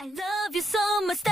I love you so much